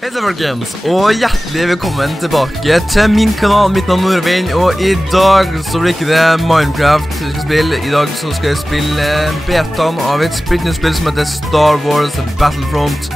Hei sann, folkens, og hjertelig velkommen tilbake til min kanal. Mitt navn er og i dag så blir ikke det Minecraft vi skal spille. I dag så skal jeg spille betaen av et splittende spill som heter Star Wars Battlefront.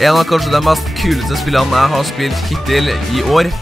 En av kanskje de mest kuleste spillene jeg har spilt hittil i år.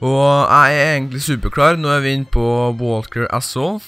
Og jeg er egentlig superklar. Nå er vi inne på Walker Assault.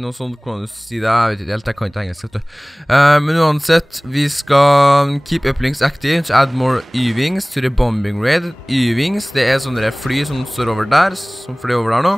Noe sånt, hvordan du sier det, jeg vet ikke helt, jeg kan ikke engelsk, vet du. Uh, men uansett, vi skal keep uplinks active add more Uvings to the bombing raid. Uvings, det er sånne fly som står over der, som flyr over der nå.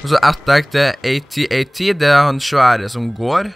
Og så attack det AT-AT, det er han svære som går.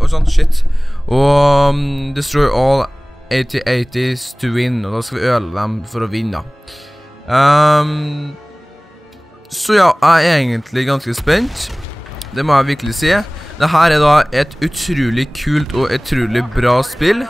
Og sånn, shit. Og um, destroy all AT-ATs to win, og da skal vi øle dem for å vinne. Um, så ja, jeg er egentlig ganske spent. Det må jeg virkelig si. Dette er da et utrolig kult og utrolig bra spill.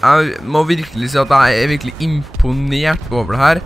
Jeg må virkelig si at jeg er virkelig imponert over det her.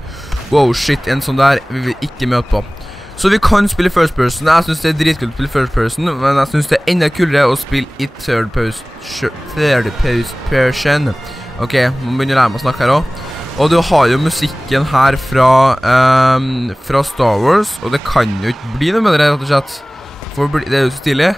Wow, shit, en sånn der vil vi ikke møte på. Så vi kan spille first person. Jeg synes det er dritkult å spille first person, men jeg synes det er enda kulere å spille i third, post, third post person. Ok, må begynne å lære meg å snakke her også. Og du har jo musikken her fra, um, fra Star Wars, og det kan jo ikke bli noe med det, rett og slett. For det er jo så stilig.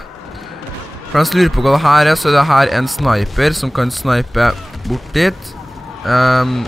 For de lurer på hva det her er, så er det her en sniper som kan snipe bort dit. Um,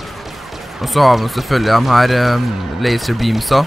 og så har vi selvfølgelig de her um, laser beamsa.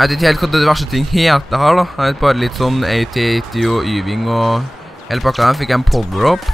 Jeg vet ikke helt hva det verste ting heter her da. Jeg vet bare litt sånn AT-80 og Yving og hele pakka. Den fikk jeg en power up.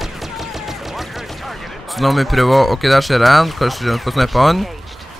Så nå må vi prøve å... Ok, der ser jeg en. Kanskje vi får snipe han.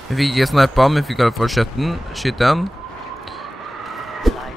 Vi fikk ikke snipe han, vi fikk i hvert fall skjøtten. Skytte den.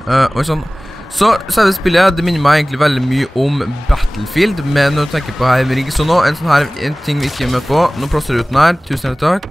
Uh, og sånn. Så selve spillet det minner meg egentlig veldig mye om Battlefield, men når du tenker på her med rigg så nå, en sånn her en ting vi ikke er med på. Nå plåster ut den her. Tusen takk.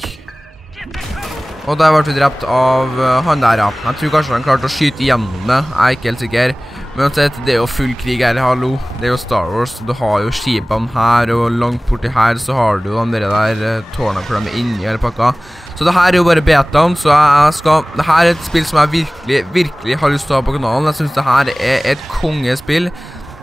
Og der ble vi drept av uh, han der, ja. Jeg tror kanskje han klarte å skyte igjennom det. Jeg er ikke helt sikker. Men uansett, det er jo full krig her, hallo. Det er jo Star Wars. og Du har jo skipene her, og langt borti her så har du jo de der tårna tårnene for de er inni hele pakka. Så det her er jo bare betaen, så jeg skal Det her er et spill som jeg virkelig, virkelig har lyst til å ha på kanalen. Jeg synes det her er et kongespill.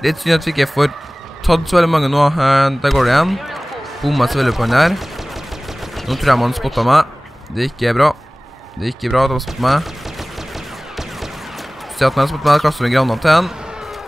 Er synd at vi ikke får tatt så veldig mange nå. Uh, der går det igjen. Bomma selvfølgelig på den der. Nå tror jeg man spotta meg. Det ikke bra. Det ikke bra at de har spottet meg. Se at når jeg spotter meg, kaster vi granat til en.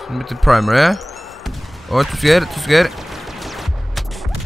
Så bytter primary. Og tusker, tusker.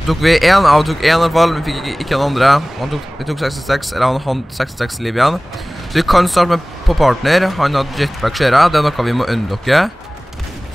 tok vi en, av tok en i hvert fall, vi fikk ikke, ikke den andre. Han tok, vi tok 66, eller han hadde 66 liv igjen. Så vi kan starte med på partner. Han hadde jetpack, ser jeg. Det er noe vi må unlocke.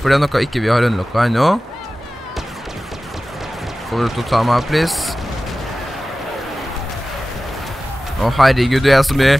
For det er noe ikke vi har unlocka ennå. Får du til å ta meg, please? Å, herregud, du er så mye.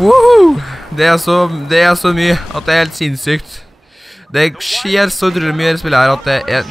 Woohoo! Det er så, det er så mye at det er helt sinnssykt. Det skjer så utrolig mye i det spillet her at det er...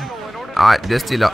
Nei, det er stille.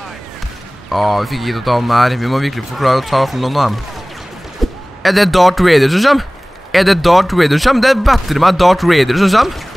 Å, vi fikk ikke å ta den her. Vi må virkelig forklare å ta for noen av dem. Er det Darth Raider som kommer? Er det Darth Raider som kommer? Det er bedre med Darth Raider som kommer.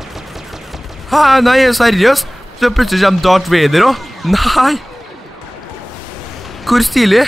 Hæ, nei, seriøst? Så plutselig kommer Darth Vader også. Nei. Hvor stilig?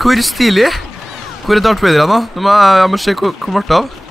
Hvor stilig? Hvor er Darth Vader da? Nå jeg, jeg må se hvor, hvor ble det av.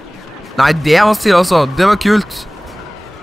Nei, det var stille, altså. Det var kult.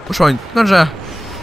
Forsvant den kanskje?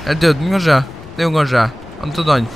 Eller døde den kanskje? Det jo kanskje. Han trodde han.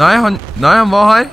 Nei, han, nei, han var her.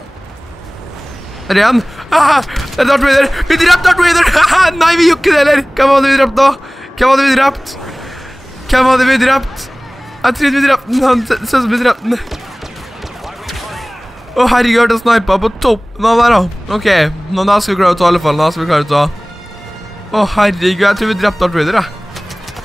Der igjen. Ah, det er Darth Vader. Vi drepte Darth Vader. nei, vi gjorde ikke det heller. Hvem hadde vi drept da? Hvem hadde vi drept? Hvem hadde vi drept? Jeg trodde vi drepte den. Han sønn som vi drepte den. Å, herregud, jeg snipet på toppen av der, da. Ok, nå skal vi klare å ta alle fall. Nå skal vi klare å ta. Å, herregud, jeg tror vi drepte Darth Vader, jeg.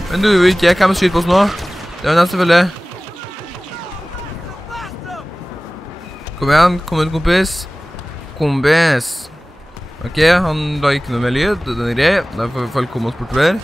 Men du jo ikke. Hvem skyter på oss nå? Det jo den, selvfølgelig. Kom igjen, kom ut, kompis. Kompis. Ok, han la ikke noe mer lyd. Den er grei. Da får vi komme oss bortover.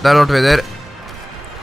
Der er Darth Vader.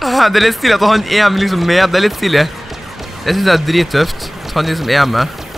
Ah, det er litt stilig at han er liksom med. Det er litt stilig. Det synes jeg er drittøft. At han liksom er med.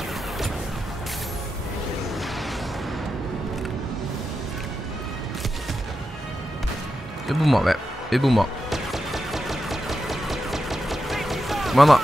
Så bomma vi. Vi bomma. Kom igjen, da.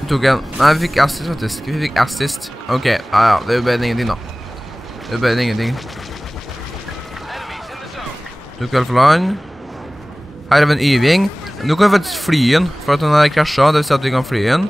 Vi tok en. Nei, vi fikk assist faktisk. Vi fikk assist. Ok, ja ja, det er jo bedre enn ingenting da. Det er jo bedre enn ingenting. Tok fall han. Her er vi en yving. Nå kan vi faktisk fly den, for at den har krasjet. Det vil si at vi kan fly den.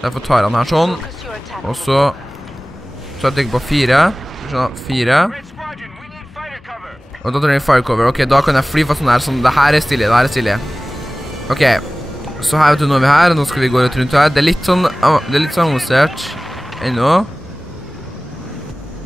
Derfor tar han her sånn. Og så Så jeg trykker på fire. Sånn, fire. Og da trenger jeg firecover. Ok, da kan jeg fly for sånn her. Sånn, det her er stille, det her er stille. Ok. Så her vet du nå er vi her. Nå skal vi gå rundt her. Det er litt sånn, ah, det er litt sånn avansert ennå.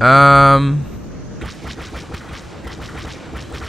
Um,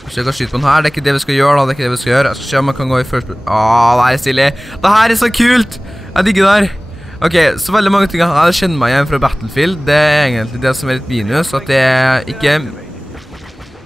så jeg kan skyte på den her. Det er ikke det vi skal gjøre, da. Det er ikke det vi skal gjøre. Jeg skal se om jeg kan gå i first Åh, det her er stille. Det her er så kult! Jeg digger det her. Ok, så veldig mange ting jeg kjenner meg igjen fra Battlefield. Det er egentlig det som er litt minus. At det er ikke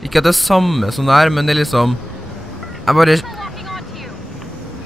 Ikke at det er samme som det er, men det er liksom Jeg bare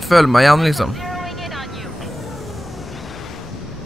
føler meg igjen, liksom.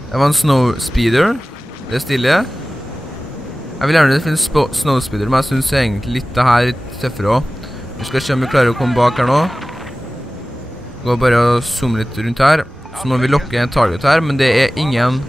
Det var en snowspeeder. Det er stille. Jeg vil gjerne finne snowspeeder, men jeg syns egentlig litt det her er tøffere òg. Vi skal se om vi klarer å komme bak her nå. Gå bare og zoome litt rundt her. Så må vi lokke en target her, men det er ingen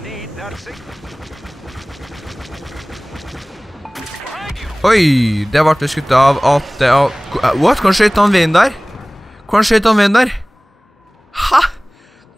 Oi, det ble vi skutt av at er... What? Hvordan skjøte han veien der? Hvordan skjøte han veien der? Hæ?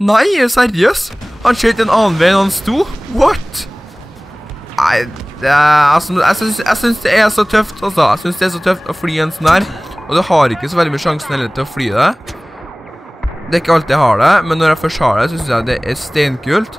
Nei, seriøs? Han skjøt en annen vei enn han sto? What? Nei, det er, jeg synes det er så tøft, altså. Jeg synes det er så tøft å fly en sånn her. Og du har ikke så veldig mye sjansen heller til å fly det. Det er ikke alltid jeg har det, men når jeg først har det, så synes jeg det er steinkult.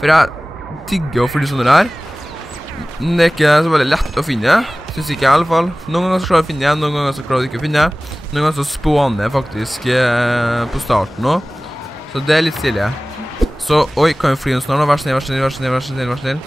For jeg digger å fly sånne her. Men det er ikke så veldig lett å finne. Synes ikke jeg i alle fall. Noen ganger så klarer jeg å finne, noen ganger så klarer jeg ikke å finne. Noen ganger så spåner jeg faktisk eh, på starten nå. Så det er litt stilig. Så, oi, kan vi fly noe snart nå? Vær snill, vær snill, vær snill, vær snill, vær snill.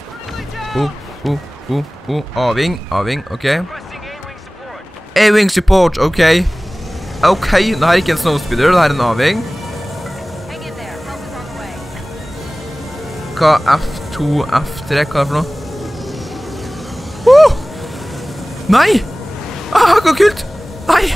Oh, oh, oh, oh. Aving, aving, ok. A-wing support, ok. Ok, det her er ikke en snowspeeder, det her er en aving. Hva F2, F3, hva er det for noe? Oh! Nei! Ah, så kult! Nei!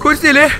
Hvor stilig!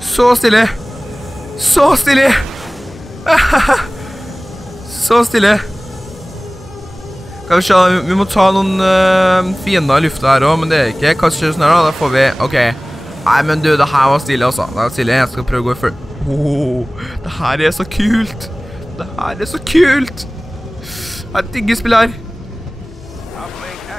Så stille! Så stille! Så stille! Skal vi se, vi må ta noen uh, fiender i lufta her også, men det er ikke. Hva skjer sånn her da? Da får vi, ok. Nei, men du, det her var stille altså. Det var stille, jeg skal prøve å gå i før. Oh, det her er så kult. Det her er så kult. Jeg digger spill her.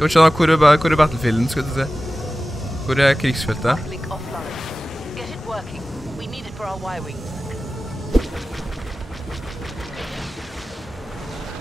Jeg se da, hvor er, hvor er battlefielden, skal du se. Hvor er krigsfeltet?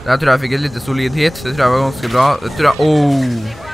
Der tror jeg jeg fikk et lite solid hit. Det tror jeg var ganske bra. Det tror jeg... Oh!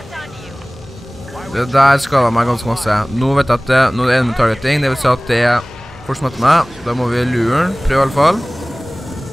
Det der skadet meg ganske masse. Nå vet jeg at det, nå er det med targeting. Det vil si at det er folk meg. Da må vi lure den. Prøv i alle fall.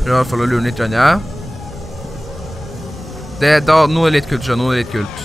Prøv fall å lure den litt. Grann. Det, da, nå er det litt kult, så nå er det litt kult.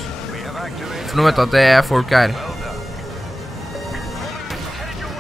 For nå vet jeg at det er folk her.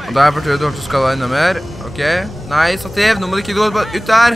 Og der at du skal skadet enda mer. Ok. Nei, stativ. Nå må du ikke gå ut der.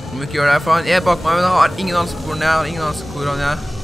Nå må du ikke gjøre det, faen. Jeg er bak meg, men jeg har ingen anelse hvor han er, jeg har ingen anelse hvor han er.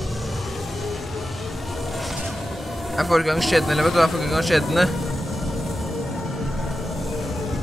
Får ikke gang skjedden, eller vet du, får ikke gang skjedden.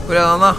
Hvor er han da?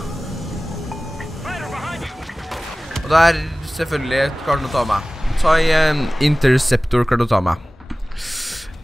Og der, selvfølgelig, klarte han å ta meg. Ta i en interceptor, klarte å ta meg.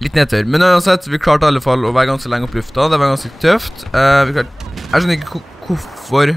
Litt nedtør, men uansett, vi klarte i alle fall å være ganske lenge opp lufta, det var ganske tøft. Uh, vi klarte, jeg skjønner ikke hvorfor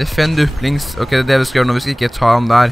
Defend uplings. Ok, det er det vi skal gjøre nå. Vi skal ikke ta han der.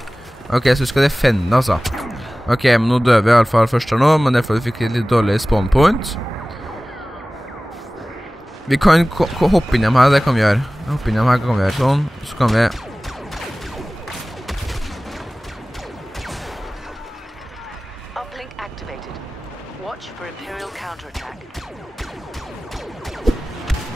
Ok, så vi skal defende, altså. Ok, men nå dør vi i alle fall først her nå, men det er fordi vi fikk et litt dårlig spawn point. Vi kan hoppe innom her, det kan vi gjøre. Hoppe innom her, kan vi gjøre sånn. Så kan vi...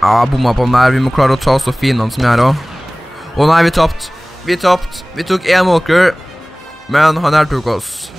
Ja, bomma på den der. Vi må klare å ta oss så finene som er også. Å nei, vi tapt. Vi tapt. Vi tok en walker, men han her tok oss.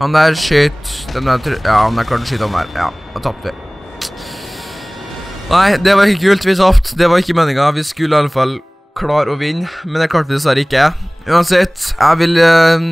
Han der skyt den der Ja, han der klarte å skyte han der. Ja, da tappte vi. Nei, det var ikke kult. Vi tapt. Det var ikke meningen. Vi skulle i alle fall klare å vinne, men det klarte vi dessverre ikke. Uansett, jeg vil uh,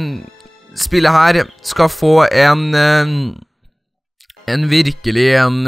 spille her. Skal få en uh, en virkelig en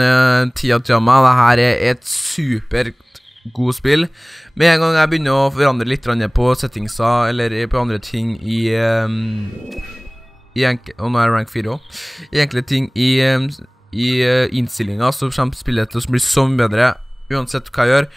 ti av ti av meg. Dette er et supert god spill. Med en gang jeg begynner å forandre litt på settingser eller på andre ting i um, i Og nå er jeg rank 4 òg. I enkle ting i, um, i uh, innstillinga så kommer spillet til å bli så mye bedre uansett hva jeg gjør.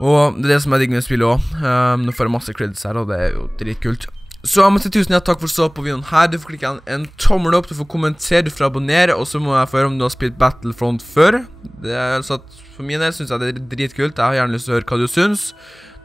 Og det er det som er digg med spillet òg. Um, nå får jeg masse credits her, og det er jo dritkult. Så jeg må si tusen takk for å se på videoen her. Du får klikke en, en tommel opp, du får kommentere, du får abonnere, og så må jeg få høre om du har spilt Battlefront før. Det er altså at For min del syns jeg det er dritkult. Jeg har gjerne lyst til å høre hva du syns.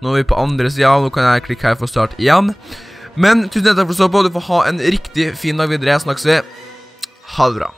Nå er vi på andre sida, nå kan jeg klikke her for å starte igjen. Men tusen takk for å se på, du får ha en riktig fin dag videre. Snakkes vi. Ha det bra.